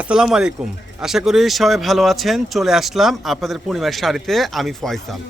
আসসালামু আলাইকুম। আশা করি সবাই ভালো আছেন। চলে আসলাম আপনাদের পূর্ণিমার শাড়িতে, আমি ফয়সাল।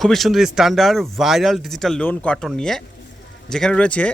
খুবই সুন্দর standard viral digital lawn cotton নিয়ে, যেখানে রয়েছে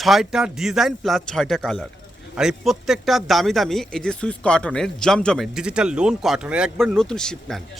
ছয়টা ডিজাইন প্লাস ছয়টা কালার। আর এই প্রত্যেকটা দামি দামি এই যে সুইস কটনের জমজমে ডিজিটাল লোন কটনের একবার নতুন শিপমেন্ট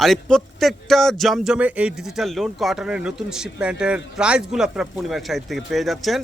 আর এই প্রত্যেকটা জমজমে এই ডিজিটাল লোন কটনের নতুন শিপমেন্টের প্রাইসগুলো আপনারা পূর্ণিমার সাইড থেকে পেয়ে যাচ্ছেন।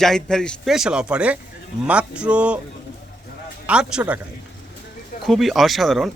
জাহিদ ভাইয়ের স্পেশাল অফারে মাত্র আটশো টাকায় খুবই অসাধারণ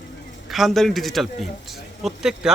খানদানি ডিজিটাল প্রিন্ট প্রত্যেকটা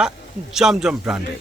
জমজম ব্র্যান্ডের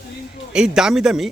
এই দামি দামি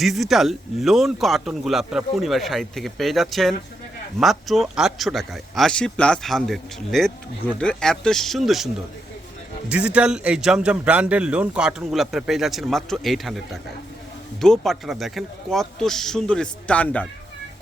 ডিজিটাল লোন কার্টনগুলো আপনারা পূর্ণিমার সাইড থেকে পেয়ে যাচ্ছেন মাত্র আটশো টাকায়। আশি প্লাস হান্ড্রেড লেট গ্রোডের এত সুন্দর সুন্দর ডিজিটাল এই জমজম ব্র্যান্ডের লোন কার্টনগুলো আপনারা পেয়ে যাচ্ছেন মাত্র এইট হান্ড্রেড টাকায়। দোপাট্টাটা দেখেন কত সুন্দর স্ট্যান্ডার্ড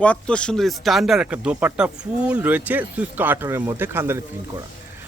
কত সুন্দর স্ট্যান্ডার্ড একটা দোপাট্টা ফুল রয়েছে সুইস কটনের মধ্যে খানদানি প্রিন্ট করা।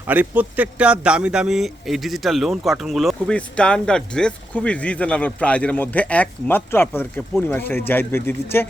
আর এই প্রত্যেকটা দামি দামি এই ডিজিটাল লোন কটনগুলো খুবই স্ট্যান্ডার্ড ড্রেস খুবই রিজনেবল প্রাইজের মধ্যে একমাত্র আপনাদেরকে পূর্ণিমার সাথে জাহিদ ভাই দিয়ে দিচ্ছে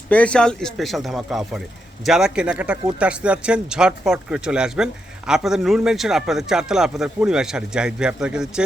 স্পেশাল স্পেশাল ধামাকা অফারে যারা কেনাকাটা করতে আসতে যাচ্ছেন, ঝটপট করে চলে আসবেন। আপনাদের নূর মেনশন আপনাদের চারতলা, আপনাদের পূর্ণিমার শাড়ি জাহিদ ভাই আপনাদেরকে দিচ্ছে।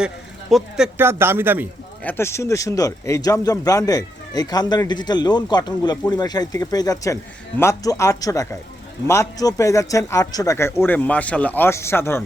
প্রত্যেকটা দামি দামি এত সুন্দর সুন্দর এই জমজম ব্র্যান্ডের এই খানদানি ডিজিটাল লোন কটনগুলো পূর্ণিমার শাড়ি থেকে পেয়ে যাচ্ছেন মাত্র আটশো টাকায়। মাত্র পেয়ে যাচ্ছেন আটশো টাকায়। ওরে মার্শাল্লাহ অসাধারণ।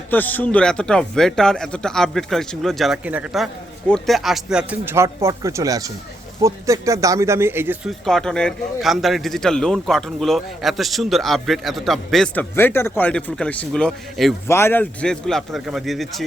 এত সুন্দর, এতটা ওয়েটার এতটা আপডেট কালেকশনগুলো যারা কেনাকাটা করতে আসতে যাচ্ছেন, ঝটপট করে চলে আসুন। প্রত্যেকটা দামি দামি এই যে সুইস কটনের খানদানি ডিজিটাল লোন কটনগুলো এত সুন্দর আপডেট এতটা বেস্ট বেটার কোয়ালিটি ফুল কালেকশনগুলো এই ভাইরাল ড্রেসগুলো আপনাদেরকে আমরা দিয়ে দিচ্ছি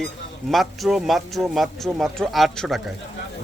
মাত্র মাত্র মাত্র মাত্র আটশো টাকায়।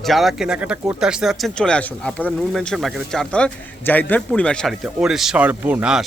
যারা কেনাকাটা করতে আসতে যাচ্ছেন, চলে আসুন। আপনাদের নুন মেনশন মার্কেটের চারতলার জাহিদ ভাইয়ের পূর্ণিমার শাড়িতে। ওরে সর্বনাশ।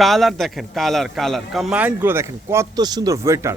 কালার দেখেন, কালার কালার। কমাইন্ডগুলো দেখেন, কত সুন্দর ওয়েটার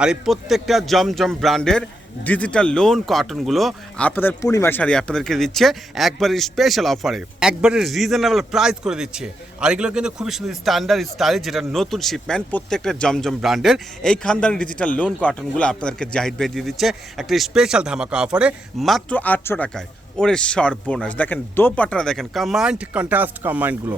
আর এই প্রত্যেকটা জমজম ব্র্যান্ডের ডিজিটাল লোন কটনগুলো আপনাদের পূর্ণিমা শাড়ি আপনাদেরকে দিচ্ছে একবারের স্পেশাল অফারে একবারের রিজনেবল প্রাইস করে দিচ্ছে। আর এগুলো কিন্তু খুবই সুন্দর স্ট্যান্ডার্ড স্টাইল যেটা নতুন শিপমেন্ট প্রত্যেকটা জমজম ব্র্যান্ডের এই খানদানি ডিজিটাল লোন কটনগুলো আপনাদেরকে জাহিদ ভাই দিয়ে দিচ্ছে, একটা স্পেশাল ধামাকা অফারে মাত্র আটশো টাকায়। ওরে সর্বনাশ। দেখেন, দোপাট্টা দেখেন কমান্ড কন্ট্রাস্ট কমান্ডগুলো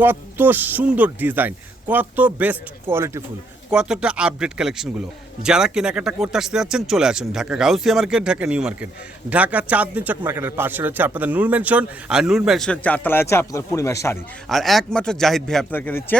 কত সুন্দর ডিজাইন কত বেস্ট কোয়ালিটিফুল কতটা আপডেট কালেকশনগুলো যারা কেনাকাটা করতে আসতে যাচ্ছেন, চলে আসুন Dhaka Gausia market, Dhaka new market. Dhaka Chandni Chawk মার্কেটের পাশে রয়েছে আপনাদের নূর মেনশন আর নূর মেনশন চারতলায় আছে আপনাদের পূর্ণিমার শাড়ি। আর একমাত্র জাহিদ ভাই আপনাদেরকে দিচ্ছে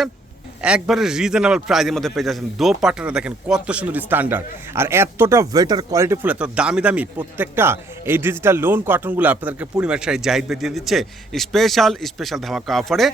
একবারে রিজনেবল প্রাইজের মধ্যে পেয়ে যাচ্ছেন। দো পাটাটা দেখেন, কত সুন্দর স্ট্যান্ডার্ড আর এতটা ওয়েটার কোয়ালিটিফুল এত দামি দামি প্রত্যেকটা এই ডিজিটাল লোন কটনগুলো আপনাদেরকে পূর্ণিমার শাড়ি জাহিদ দিয়ে দিচ্ছে। স্পেশাল স্পেশাল ধামাকা অফারে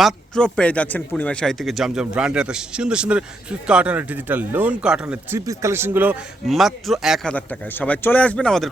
মাত্র পেয়ে যাচ্ছেন পূর্ণিমার শাড়ি থেকে জমজম ব্র্যান্ডের এত সুন্দর সুন্দর সুইট কটনের ডিজিটাল লোন কটনের থ্রি পিস কালেকশনগুলো মাত্র এক হাজার টাকায়। সবাই চলে আসবেন আমাদের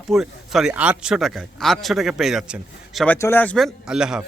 সরি আটশো টাকায়, আটশো টাকা পেয়ে যাচ্ছেন। সবাই চলে আসবেন, আল্লাহ হাফেজ।